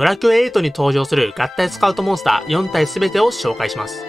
ドラクエ8に登場する合体スカウトモンスター4体全てを紹介します。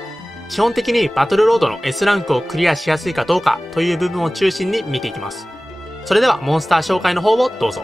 基本的にバトルロードの S ランクをクリアしやすいかどうかという部分を中心に見ていきます。それではモンスター紹介の方をどうぞ。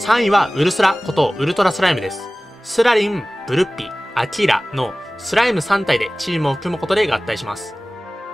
3位はウルスラことウルトラスライムです。スラリン、ブルッピ、アキーラのスライム3体でチームを組むことで合体します。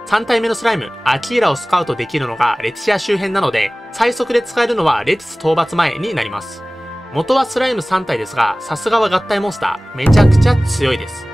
3体目のスライム、アキーラをスカウトできるのがレティシア周辺なので、最速で使えるのはレティス討伐前になります。元はスライム3体ですが、さすがは合体モンスター、めちゃくちゃ強いです。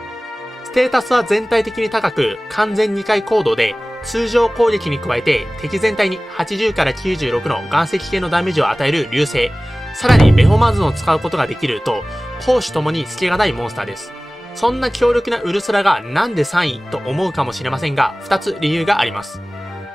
ステータスは全体的に高く、完全2回行動で、通常攻撃に加えて敵全体に80から96の岩石系のダメージを与える流星、さらにベホマズンを使うことができると、攻守ともに隙がないモンスターです。そんな強力なウルスラがなんで3位と思うかもしれませんが、2つ理由があります。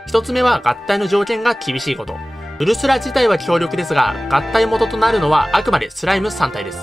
1つ目は合体の条件が厳しいこと。ウルスラ自体は強力ですが、合体元となるのはあくまでスライム3体です。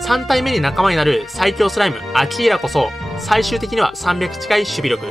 3体目に仲間になる最強スライム、アキーラこそ、最終的には300近い守備力。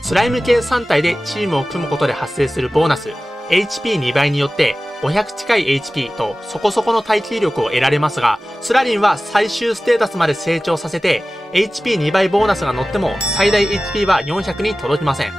スライム系3体でチームを組むことで発生するボーナス、HP2 倍によって、500近い HP とそこそこの耐久力を得られますが、スラリンは最終ステータスまで成長させて、HP2 倍ボーナスが乗っても最大 HP は400に届きません。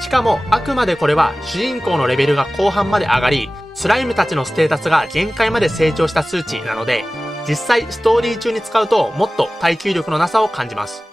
しかも、あくまでこれは主人公のレベルが後半まで上がり、スライムたちのステータスが限界まで成長した数値なので、実際ストーリー中に使うともっと耐久力のなさを感じます。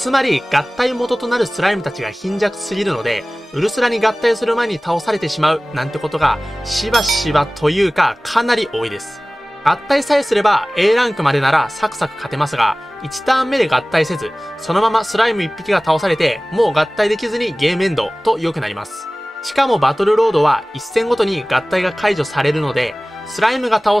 つまり、合体元となるスライムたちが貧弱すぎるので、ウルスラに合体する前に倒されてしまうなんてことが、しばしばというか、かなり多いです。合体さえすれば A ランクまでならサクサク勝てますが、1ターン目で合体せず、そのままスライム1匹が倒されて、もう合体できずにゲームエンドと良くなります。しかもバトルロードは1戦ごとに合体が解除されるので、スライムが倒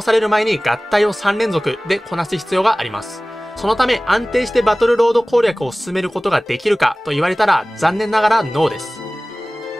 される前に合体を3連続でこなす必要があります。そのため安定してバトルロード攻略を進めることができるかと言われたら残念ながらノーです。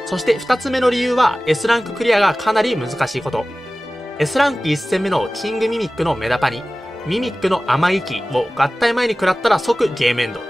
そして2つ目の理由は S ランククリアがかなり難しいこと。S ランク1戦目のキングミミックのメダパニ、ミミックの甘い息を合体前に食らったら即ゲームエンド。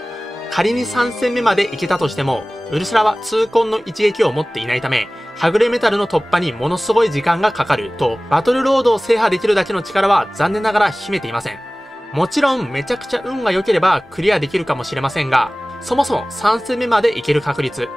仮に3戦目まで行けたとしても、ウルスラは痛恨の一撃を持っていないため、はぐれメタルの突破にものすごい時間がかかると、バトルロードを制覇できるだけの力は残念ながら秘めていません。もちろんめちゃくちゃ運が良ければクリアできるかもしれませんが、そもそも3戦目までいける確率、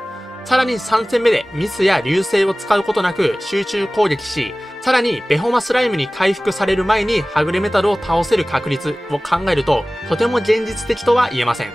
さらに3戦目でミスや流星を使うことなく集中攻撃し、さらにベホマスライムに回復される前にはぐれメタルを倒せる確率を考えると、とても現実的とは言えません。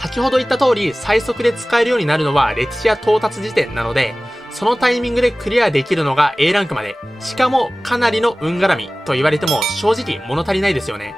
先ほど言った通り、最速で使えるようになるのはレティシア到達時点なので、そのタイミングでクリアできるのが A ランクまで、しかもかなりの運絡みと言われても正直物足りないですよね。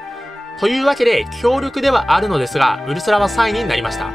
というわけで、強力ではあるのですが、ウルスラは3位になりました。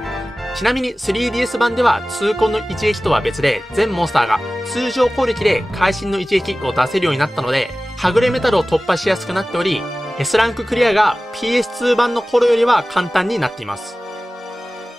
ちなみに 3DS 版では痛恨の一撃とは別で、全モンスターが通常攻撃で会心の一撃を出せるようになったので、はぐれメタルを突破しやすくなっており、S ランククリアが PS2 版の頃よりは簡単になっています。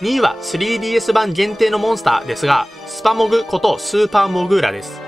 2位は 3DS 版限定のモンスターですが、スパモグことスーパーモグーラです。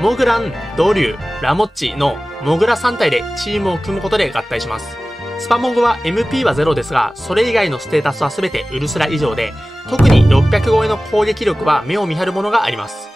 モグラン、ドリュー、ラモッチのモグラ3体でチームを組むことで合体します。スパモグは MP は0ですが、それ以外のステータスは全てウルスラ以上で、特に600超えの攻撃力は目を見張るものがあります。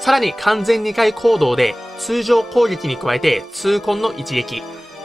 さらに完全2回行動で、通常攻撃に加えて痛恨の一撃、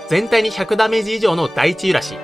全体に100ダメージ以上の第一揺らし、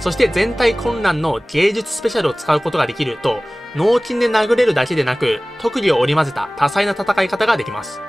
そして全体混乱の芸術スペシャルを使うことができると、脳筋で殴れるだけでなく、特技を織り交ぜた多彩な戦い方ができます。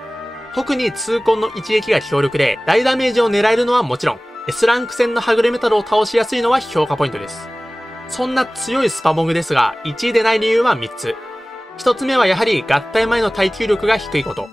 特に痛恨の一撃が強力で、大ダメージを狙えるのはもちろん、S ランク戦のはぐれメタルを倒しやすいのは評価ポイントです。そんな強いスパモグですが、1位でない理由は3つ。1つ目はやはり合体前の耐久力が低いこと。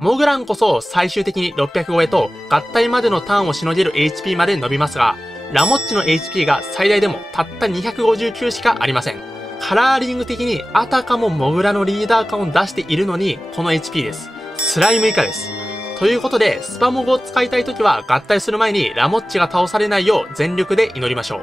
モグランこそ最終的に600超えと合体までのターンをしのげる HP まで伸びますが、ラモッチの HP が最大でもたった259しかありません。カラーリング的にあたかもモグラのリーダー感を出しているのに、この HP です。スライム以下です。ということで、スパモグを使いたいときは合体する前にラモッチが倒されないよう全力で祈りましょう。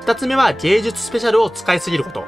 二つ目は芸術スペシャルを使いすぎること。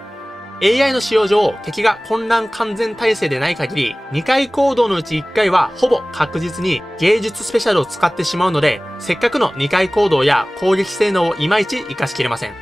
AI の使用上、敵が混乱完全体制でない限り、2回行動のうち1回はほぼ確実に芸術スペシャルを使ってしまうので、せっかくの2回行動や攻撃性能をいまいち活かしきれません。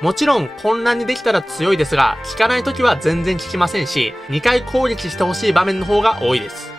もちろん混乱にできたら強いですが、効かない時は全然効きませんし、2回攻撃してほしい場面の方が多いです。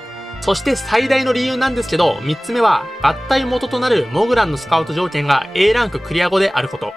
そして最大の理由なんですけど、3つ目は、合体元となるモグランのスカウト条件が A ランククリア後であること。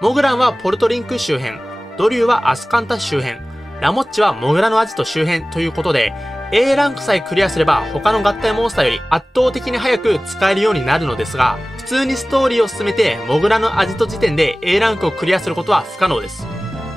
モグランはポルトリンク周辺、ドリューはアスカンタ周辺、ラモッチはモグラのアジト周辺ということで、A ランクさえクリアすれば他の合体モンスターより圧倒的に早く使えるようになるのですが、普通にストーリーを進めてモグラのアジト時点で A ランクをクリアすることは不可能です。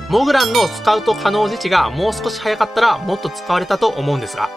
モグランのスカウト可能時期がもう少し早かったらもっと使われたと思うんですが、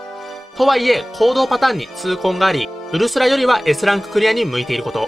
とはいえ、行動パターンに痛恨があり、ウルスラよりは S ランククリアに向いていること。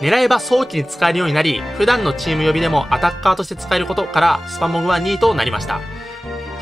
狙えば早期に使えるようになり、普段のチーム予備でもアタッカーとして使えることからスパモグは2位となりました。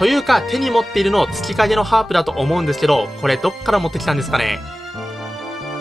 というか、手に持っているの月影のハープだと思うんですけど、これどっから持ってきたんですかね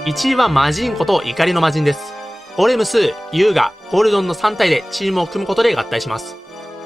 ?1 位は魔人こと怒りの魔人です。ゴレムス、ユーガ、ゴルドンの3体でチームを組むことで合体します。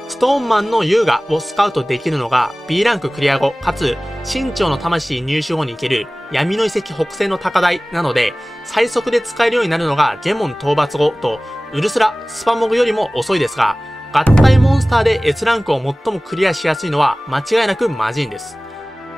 ストーンマンの優雅をスカウトできるのが B ランククリア後、かつ、身長の魂入手後に行ける闇の遺跡北西の高台なので、最速で使えるようになるのがゲモン討伐後と、ウルスラ、スパモグよりも遅いですが、合体モンスターで S ランクを最もクリアしやすいのは間違いなくマジンです。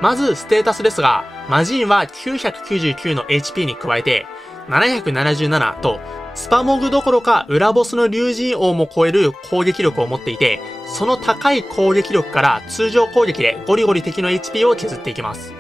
まず、ステータスですが、マジンは999の HP に加えて、777とスパモグどころか裏ボスの竜神王も超える攻撃力を持っていて、その高い攻撃力から通常攻撃でゴリゴリ敵の HP を削っていきます。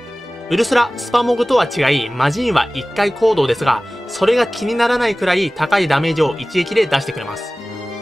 ウルスラ、スパモグとは違い、マジンは1回行動ですが、それが気にならないくらい高いダメージを一撃で出してくれます。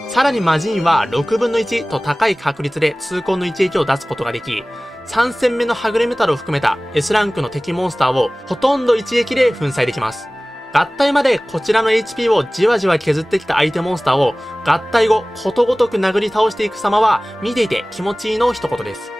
さらにマジンは6分の1と高い確率で痛恨の一撃を出すことができ、3戦目のはぐれメタルを含めた S ランクの敵モンスターをほとんど一撃で粉砕できます。合体までこちらの HP をじわじわ削ってきた相手モンスターを合体後ことごとく殴り倒していく様は見ていて気持ちいいの一言です。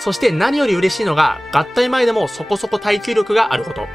そして何より嬉しいのが合体前でもそこそこ耐久力があること。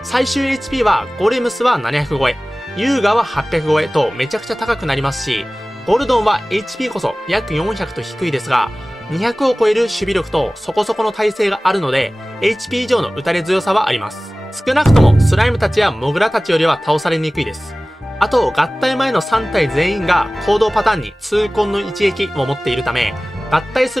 最終 HP はゴレムスは700超え、ユーガは800超えとめちゃくちゃ高くなりますし、ゴルドンは HP こそ約400と低いですが、200を超える守備力とそこそこの耐性があるので、HP 以上の打たれ強さはあります。少なくともスライムたちやモグラたちよりは倒されにくいです。あと、合体前の3体全員が行動パターンに痛恨の一撃を持っているため、合体す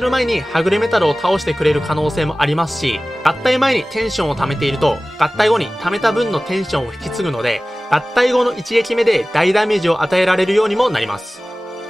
る前にはぐれメタルを倒してくれる可能性もありますし、合体前にテンションを貯めていると、合体後に貯めた分のテンションを引き継ぐので、合体後の一撃目で大ダメージを与えられるようにもなります。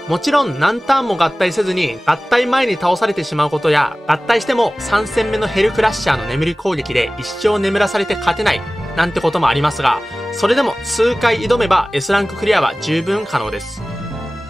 もちろん何ターンも合体せずに合体前に倒されてしまうことや合体しても3戦目のヘルクラッシャーの眠り攻撃で一生眠らされて勝てないなんてこともありますがそれでも数回挑めば S ランククリアは十分可能です。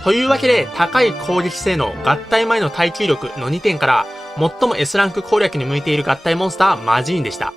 というわけで高い攻撃性能合体前の耐久力の2点から最も S ランク攻略に向いている合体モンスターマジーンでした。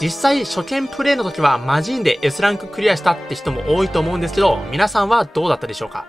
実際初見プレイの時はマジーンで S ランククリアしたって人も多いと思うんですけど皆さんはどうだったでしょうか？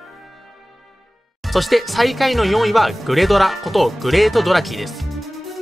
そして最下位の4位はグレドラことグレートドラキーです。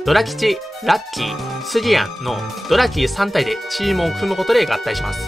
ドラ吉、ラッキー、スギアンのドラキー3体でチームを組むことで合体します。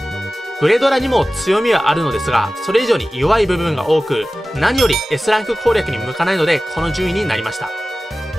グレドラにも強みはあるのですが、それ以上に弱い部分が多く、何より S ランク攻略に向かないので、この順位になりました。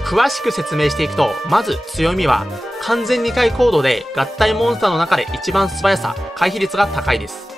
詳しく説明していくと、まず強みは、完全2回行動で合体モンスターの中で一番素早さ、回避率が高いです。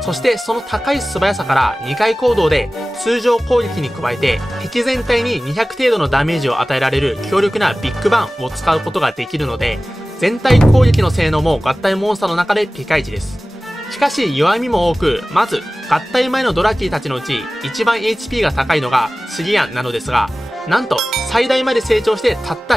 そしてその高い素早さから2回行動で通常攻撃に加えて敵全体に200程度のダメージを与えられる強力なビッグバンを使うことができるので全体攻撃の性能も合体モンスターの中でピカイチです。しかし弱みも多く、まず合体前のドラキーたちのうち一番 HP が高いのがスギアンなのですが、なんと最大まで成長してたった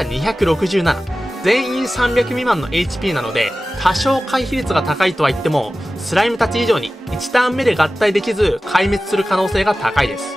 267。全員300未満の HP なので、多少回避率が高いとは言っても、スライムたち以上に1ターン目で合体できず壊滅する可能性が高いです。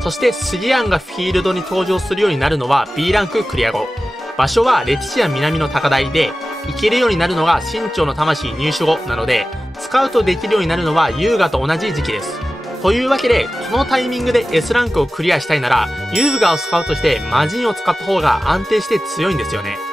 そしてスギアンがフィールドに登場するようになるのは B ランククリア後。場所はレティシア南の高台で、行けるようになるのが身長の魂入手後なので、スカウトできるようになるのは優雅と同じ時期です。というわけで、このタイミングで S ランクをクリアしたいなら、ユーガをスカウトして魔人を使った方が安定して強いんですよね。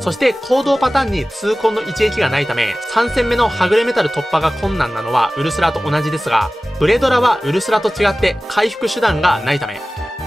そして行動パターンに痛恨の一撃がないため、3戦目のはぐれメタル突破が困難なのはウルスラと同じですが、ブレドラはウルスラと違って回復手段がないため、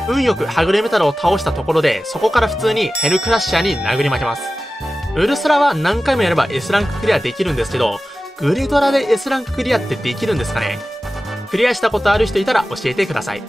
運よくはぐれメタルを倒したところで、そこから普通にヘルクラッシャーに殴り負けます。ウルスラは何回もやれば S ランククリアできるんですけど、グレドラで S ランククリアってできるんですかね？クリアしたことある人いたら教えてください。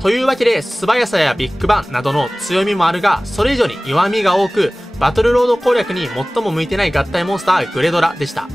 というわけで素早さやビッグバンなどの強みもあるが、それ以上に弱みが多く、バトルロード攻略に最も向いてない合体モンスターグレドラでした。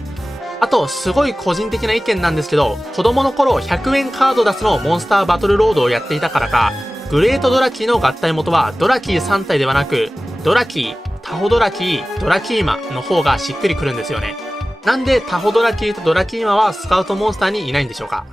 あと、すごい個人的な意見なんですけど、子供の頃100円カード出すのモンスターバトルロードをやっていたからか、グレートドラキーの合体元はドラキー3体ではなく、ドラキー、タホドラキー、ドラキーマの方がしっくりくるんですよね。なんでタホドラキーとドラキーマはスカウトモンスターにいないんでしょうか？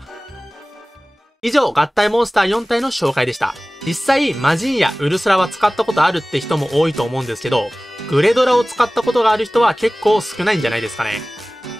以上、合体モンスター4体の紹介でした。実際、マジンやウルスラは使ったことあるって人も多いと思うんですけど、グレドラを使ったことがある人は結構少ないんじゃないですかね。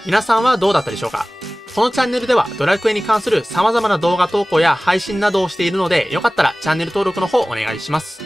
皆さんはどうだったでしょうか？このチャンネルではドラクエに関する様々な動画投稿や配信などをしているので、よかったらチャンネル登録の方お願いします。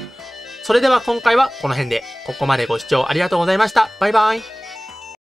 それでは今回はこの辺で、ここまでご視聴ありがとうございました。バイバイ。